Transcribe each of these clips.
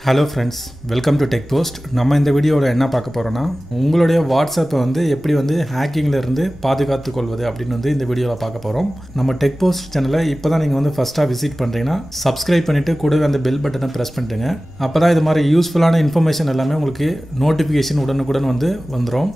Hello friends welcome to tech post நம்ம இந்த வீடியோவில் என்ன பார்க்க போகிறோன்னா உங்களுடைய வாட்ஸ்அப்பை வந்து எப்படி வந்து ஹேக்கிங்லேருந்து பாதுகாத்து கொள்வது அப்படின்னு வந்து இந்த வீடியோவில் பார்க்க போகிறோம் நம்ம டெக் போஸ்ட் சேனலை இப்போ தான் நீங்கள் வந்து ஃபஸ்ட்டாக விசிட் பண்ணுறீங்கன்னா சப்ஸ்கிரைப் பண்ணிவிட்டு கூடவே அந்த பெல் பட்டனை ப்ரெஸ் பண்ணிட்டுங்க அப்போ தான் இது மாதிரி யூஸ்ஃபுல்லான இன்ஃபர்மேஷன் எல்லாமே உங்களுக்கு நோட்டிஃபிகேஷன் உடனுக்குடன் வந்து வந்துடும்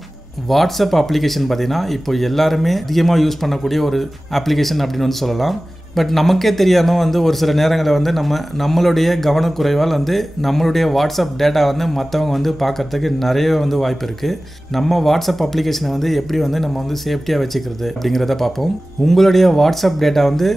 வாட்ஸ்அப் அப்ளிகேஷன் பார்த்தீங்கன்னா இப்போ எல்லாருமே அதிகமாக யூஸ் பண்ணக்கூடிய ஒரு அப்ளிகேஷன் அப்படின்னு வந்து சொல்லலாம். பட் நமக்கே தெரியாமல் வந்து ஒரு சில நேரங்களில் வந்து நம்ம நம்மளுடைய கவனக்குறைவால் வந்து நம்மளுடைய வாட்ஸ்அப் டேட்டா வந்து மற்றவங்க வந்து பார்க்கறதுக்கு நிறைய வந்து வாய்ப்பு இருக்குது நம்ம வாட்ஸ்அப் அப்ளிகேஷனை வந்து எப்படி வந்து நம்ம வந்து சேஃப்டியாக வச்சுக்கிறது அப்படிங்கிறத பார்ப்போம். உங்களுடைய வாட்ஸ்அப் டேட்டா வந்து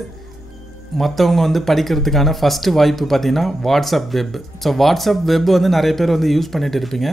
மற்றவங்க வந்து படிக்கிறதுக்கான ஃபஸ்ட்டு வாய்ப்பு பார்த்திங்கன்னா WhatsApp web so WhatsApp web வந்து நிறைய பேர் வந்து யூஸ் பண்ணிட்டு இருப்பீங்க.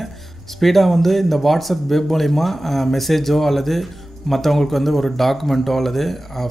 ஸ்பீடாக வந்து இந்த வாட்ஸ்அப் வெப் மூலிமா மெசேஜோ அல்லது மற்றவங்களுக்கு வந்து ஒரு டாக்குமெண்ட்டோ அல்லது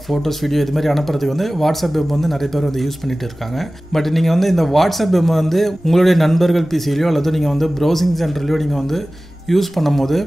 ஃபோட்டோஸ் வீடியோ இது மாதிரி அனுப்புறதுக்கு வந்து வாட்ஸ்அப் வெப் வந்து நிறைய பேர் வந்து யூஸ் பண்ணிட்டு இருக்காங்க. பட் நீங்கள் வந்து இந்த வாட்ஸ்அப் வெப் வந்து உங்களுடைய நண்பர்கள் பிசிலையோ அல்லது நீங்கள் வந்து ப்ரௌசிங் சென்டர்லையோ நீங்கள் வந்து யூஸ் பண்ணும்போது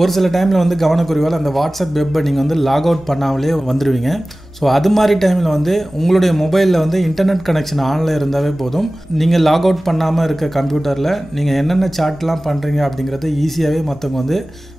ஒரு சில டைமில் வந்து கவனக்குறைவால் அந்த வாட்ஸ்அப் வெப்பை நீங்கள் வந்து லாக் அவுட் பண்ணாமலே வந்துடுவீங்க ஸோ அது மாதிரி டைமில் வந்து உங்களுடைய மொபைலில் வந்து இன்டர்நெட் கனெக்ஷன் ஆனில் இருந்தாவே போதும். நீங்கள் லாக் அவுட் பண்ணாமல் இருக்க கம்ப்யூட்டரில் நீங்கள் என்னென்ன சாட்லாம் பண்ணுறீங்க அப்படிங்கிறத ஈஸியாகவே மற்றவங்க வந்து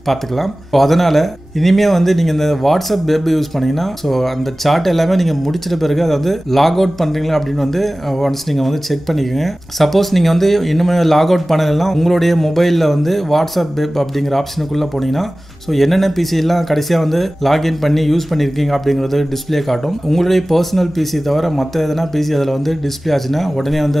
பார்த்துக்கலாம். ஸோ அதனால் இனிமேல் வந்து நீங்கள் இந்த வாட்ஸ்அப் வெப் யூஸ் பண்ணிங்கன்னா ஸோ அந்த சார்ட் எல்லாமே நீங்கள் முடிச்சிட்ட பிறகு அதை வந்து லாக் அவுட் பண்ணுறீங்களா அப்படின்னு வந்து uh, ஒன்ஸ் நீங்கள் வந்து செக் பண்ணிக்கோங்க. சப்போஸ் நீங்கள் வந்து இன்னுமே லாக் அவுட் பண்ணலாம் உங்களுடைய மொபைலில் வந்து வாட்ஸ்அப் வெப் அப்படிங்கிற ஆப்ஷனுக்குள்ளே போனீங்கன்னா ஸோ என்னென்ன பிசிலாம் கடைசியாக வந்து லாகின் பண்ணி யூஸ் பண்ணியிருக்கீங்க அப்படிங்கிறது டிஸ்பிளே காட்டும். உங்களுடைய பர்சனல் பிசி தவிர மற்ற எதனா பிசி அதில் வந்து டிஸ்பிளே ஆச்சுன்னா உடனே வந்து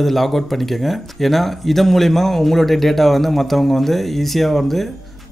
அதை லாக் அவுட் பண்ணிக்கோங்க. ஏன்னா இதன் மூலிமா உங்களுடைய டேட்டா வந்து மற்றவங்க வந்து ஈஸியாக வந்து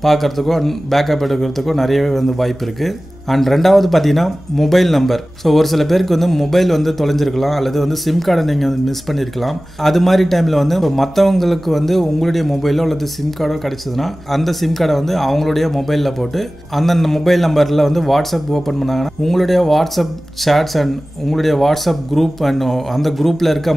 பார்க்குறதுக்கோ பேக்கப் எடுக்கிறதுக்கோ நிறையவே வந்து வாய்ப்பு இருக்குது அண்ட் ரெண்டாவது பார்த்தீங்கன்னா மொபைல் நம்பர் ஸோ ஒரு சில பேருக்கு வந்து மொபைல் வந்து தொலைஞ்சிருக்கலாம் அல்லது வந்து சிம் கார்டை நீங்கள் வந்து மிஸ் பண்ணியிருக்கலாம் அது மாதிரி டைமில் வந்து இப்போ மற்றவங்களுக்கு வந்து உங்களுடைய மொபைலோ அல்லது சிம் கார்டோ கிடச்சிதுன்னா அந்த சிம் கார்டை வந்து அவங்களுடைய மொபைலில் போட்டு அந்த மொபைல் நம்பரில் வந்து வாட்ஸ்அப் ஓப்பன் பண்ணாங்கன்னா உங்களுடைய வாட்ஸ்அப் சேட்ஸ் அண்ட் உங்களுடைய வாட்ஸ்அப் குரூப் அண்ட் அந்த குரூப்பில் இருக்க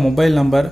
மொபைல் நம்பர்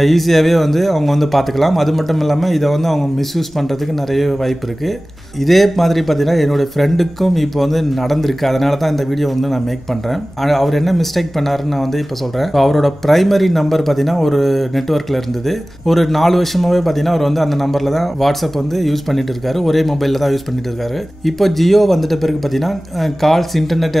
ஈஸியாகவே வந்து அவங்க வந்து பார்த்துக்கலாம் அது மட்டும் இல்லாமல் இதை வந்து அவங்க மிஸ்யூஸ் பண்ணுறதுக்கு நிறைய வாய்ப்பு இருக்குது இதே மாதிரி பார்த்தீங்கன்னா என்னுடைய ஃப்ரெண்டுக்கும் இப்போ வந்து நடந்திருக்கு. இருக்குது அதனால தான் இந்த வீடியோ வந்து நான் மேக் பண்ணுறேன் அவர் என்ன மிஸ்டேக் பண்ணாருன்னு நான் வந்து இப்போ சொல்கிறேன் அவரோட ப்ரைமரி நம்பர் பார்த்தீங்கன்னா ஒரு நெட்ஒர்க்கில் இருந்தது. ஒரு நாலு வருஷமாகவே பார்த்தீங்கன்னா அவர் வந்து அந்த நம்பரில் தான் வாட்ஸ்அப் வந்து யூஸ் பண்ணிட்டு இருக்காரு. ஒரே மொபைலில் தான் யூஸ் பண்ணிட்டு இருக்காரு. இப்போ ஜியோ வந்துட்ட பிறகு பார்த்தீங்கன்னா கால்ஸ் இன்டர்நெட்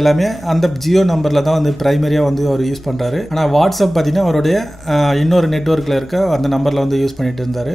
எல்லாமே அந்த ஜியோ நம்பரில் தான் வந்து ப்ரைமரியாக வந்து அவர் யூஸ் பண்ணுறாரு ஆனால் வாட்ஸ்அப் பார்த்தீங்கன்னா அவருடைய இன்னொரு நெட்ஒர்க்கில் இருக்க அந்த நம்பரில் வந்து யூஸ் பண்ணிட்டு இருந்தார்.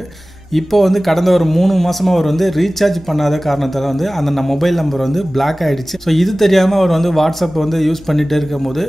இப்போ வந்து கடந்த ஒரு மூணு மாதமாக அவர் வந்து ரீசார்ஜ் பண்ணாத காரணத்தால் வந்து அந்த மொபைல் நம்பர் வந்து பிளாக் ஆகிடுச்சு ஸோ இது தெரியாமல் அவர் வந்து வாட்ஸ்அப் வந்து யூஸ் பண்ணிகிட்டே இருக்கும் போது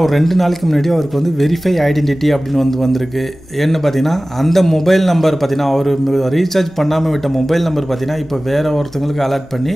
ஒரு ரெண்டு நாளைக்கு முன்னாடி அவருக்கு வந்து வெரிஃபை ஐடென்டிட்டி அப்படின்னு வந்து வந்திருக்கு. என்ன பார்த்தீங்கன்னா அந்த மொபைல் நம்பர் பார்த்தீங்கன்னா அவர் ரீசார்ஜ் பண்ணாமல் விட்ட மொபைல் நம்பர் பார்த்தீங்கன்னா இப்போ வேற ஒருத்தவங்களுக்கு அலர்ட் பண்ணி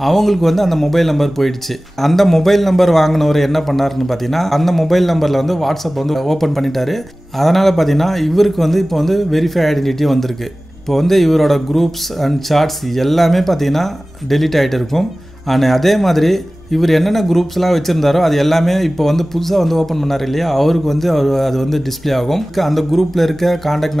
அவங்களுக்கு வந்து அந்த மொபைல் நம்பர் போயிடுச்சு. அந்த மொபைல் நம்பர் வாங்கினவர் என்ன பண்ணாருன்னு பார்த்தீங்கன்னா அந்த மொபைல் நம்பரில் வந்து வாட்ஸ்அப் வந்து ஓப்பன் பண்ணிட்டாரு. அதனால் பார்த்தீங்கன்னா இவருக்கு வந்து இப்போ வந்து வெரிஃபை ஐடென்டிட்டி வந்திருக்கு. இப்போ வந்து இவரோட குரூப்ஸ் அண்ட் சார்ட்ஸ் எல்லாமே பார்த்தீங்கன்னா டெலிட் ஆகிட்டு இருக்கும். ஆனால் அதே மாதிரி இவர் என்னென்ன குரூப்ஸ்லாம் வச்சுருந்தாரோ அது எல்லாமே இப்போ வந்து புதுசாக வந்து ஓப்பன் பண்ணார் இல்லையா? அவருக்கு வந்து அவர் அது வந்து டிஸ்பிளே ஆகும். அந்த குரூப்பில் இருக்க காண்டாக்ட்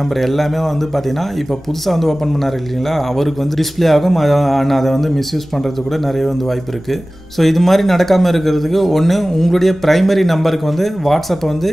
நம்பர் எல்லாமே வந்து பார்த்தீங்கன்னா இப்போ புதுசாக வந்து ஓப்பன் பண்ணார் இல்லைங்களா? அவருக்கு வந்து டிஸ்பிளே ஆகும். ஆனால் அதை வந்து மிஸ்யூஸ் பண்ணுறது கூட நிறைய வந்து வாய்ப்பு இருக்குது ஸோ இது மாதிரி நடக்காமல் இருக்கிறதுக்கு ஒன்று உங்களுடைய ப்ரைமரி நம்பருக்கு வந்து வாட்ஸ்அப்பை வந்து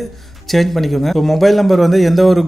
சேஞ்ச் பண்ணிக்கோங்க. இப்போ மொபைல் நம்பர் வந்து எந்த ஒரு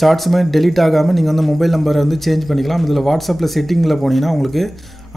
சார்ட்ஸுமே டெலிட் ஆகாமல் நீங்கள் வந்து மொபைல் நம்பரை வந்து சேஞ்ச் பண்ணிக்கலாம். இதில் வாட்ஸ்அப்பில் செட்டிங்கில் போனீங்கன்னா உங்களுக்கு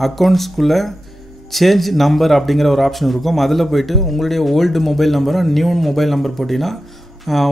அக்கௌண்ட்ஸ்குள்ளே சேஞ்ச் நம்பர் அப்படிங்கிற ஒரு ஆப்ஷன் இருக்கும். அதில் போயிட்டு உங்களுடைய ஓல்டு மொபைல் நம்பரும் நியூ மொபைல் நம்பர் போட்டிங்கன்னா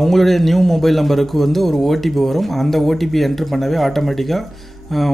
உங்களுடைய நியூ மொபைல் நம்பருக்கு வந்து ஒரு ஓடிபி வரும். அந்த ஓடிபி என்ட்ரு பண்ணவே ஆட்டோமேட்டிக்காக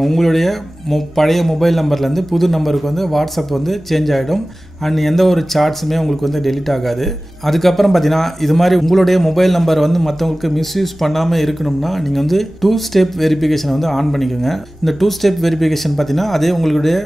உங்களுடைய மொ பழைய மொபைல் நம்பர்லேருந்து புது நம்பருக்கு வந்து வாட்ஸ்அப் வந்து சேஞ்ச் ஆகிடும் அண்ட் எந்த ஒரு சார்ட்ஸுமே உங்களுக்கு வந்து டெலிட் ஆகாது. அதுக்கப்புறம் பார்த்தீங்கன்னா இது மாதிரி உங்களுடைய மொபைல் நம்பர் வந்து மற்றவங்களுக்கு மிஸ்யூஸ் பண்ணாமல் இருக்கணும்னா நீங்கள் வந்து டூ ஸ்டெப் வெரிஃபிகேஷன் வந்து ஆன் பண்ணிக்கோங்க. இந்த டூ ஸ்டெப் வெரிஃபிகேஷன் பார்த்தீங்கன்னா அதே உங்களுடைய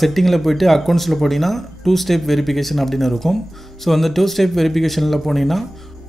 செட்டிங்கில் போயிட்டு அக்கௌண்ட்ஸில் போட்டிங்கன்னா டூ ஸ்டெப் வெரிஃபிகேஷன் அப்படின்னு இருக்கும். ஸோ அந்த டூ ஸ்டெப் வெரிஃபிகேஷனில் போனீங்கன்னா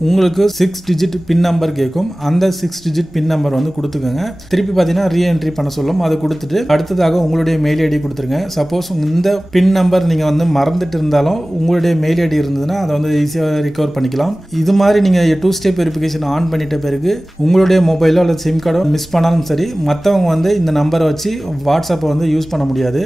உங்களுக்கு சிக்ஸ் டிஜிட் பின் நம்பர் கேட்கும் அந்த சிக்ஸ் டிஜிட் பின் நம்பர் வந்து கொடுத்துக்கோங்க. திருப்பி பார்த்தீங்கன்னா ரீஎன்ட்ரி பண்ண சொல்லும். அதை கொடுத்துட்டு அடுத்ததாக உங்களுடைய மெயில் ஐடி கொடுத்துருங்க. சப்போஸ் இந்த பின் நம்பர் நீங்கள் வந்து மறந்துட்டு இருந்தாலும் உங்களுடைய மெயில் ஐடி இருந்ததுன்னா அதை வந்து ஈஸியாக ரிகவர் பண்ணிக்கலாம். இது மாதிரி நீங்கள் டூ ஸ்டெப் வெரிஃபிகேஷன் ஆன் பண்ணிட்ட பிறகு உங்களுடைய மொபைலோ அல்லது சிம் கார்டோ மிஸ் பண்ணாலும் சரி மற்றவங்க வந்து இந்த நம்பரை வச்சு வாட்ஸ்அப்பை வந்து யூஸ் பண்ண முடியாது.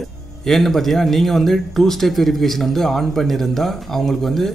ஏன்னு பார்த்தீங்கன்னா நீங்கள் வந்து டூ ஸ்டெப் வெரிஃபிகேஷன் வந்து ஆன் பண்ணியிருந்தால் அவங்களுக்கு வந்து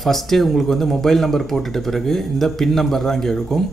ஃபஸ்ட்டே உங்களுக்கு வந்து மொபைல் நம்பர் போட்டுட்ட பிறகு இந்த பின் நம்பர் தான் இங்கே இருக்கும்.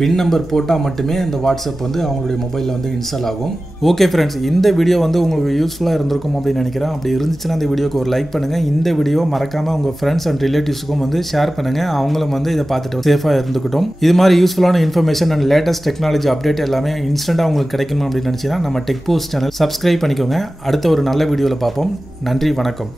பின் நம்பர் போட்டால் மட்டுமே இந்த வாட்ஸ்அப் வந்து அவங்களுடைய மொபைலில் வந்து இன்ஸ்டால் ஆகும். ஓகே ஃப்ரெண்ட்ஸ் இந்த வீடியோ வந்து உங்களுக்கு யூஸ்ஃபுல்லாக இருந்திருக்கும் அப்படின்னு நினைக்கிறேன். அப்படி இருந்துச்சுன்னா இந்த வீடியோக்கு ஒரு லைக் பண்ணுங்கள் இந்த வீடியோ மறக்காமல் உங்கள் ஃப்ரெண்ட்ஸ் அண்ட் ரிலேட்டிவ்ஸுக்கும் வந்து ஷேர் பண்ணுங்கள் அவங்களும் வந்து இதை பார்த்துட்டு சேஃபாக இருந்துக்கிட்டோம் இது மாதிரி யூஸ்ஃபுல்லான information and latest technology update எல்லாமே இன்ஸ்டண்ட்டாக உங்களுக்கு கிடைக்கணும் அப்படின்னு நினச்சினா நம்ம டெக் போஸ்ட் சேனல் சப்ஸ்கிரைப் பண்ணிக்கோங்க. அடுத்த ஒரு நல்ல வீடியோவில் பார்ப்போம். நன்றி வணக்கம்.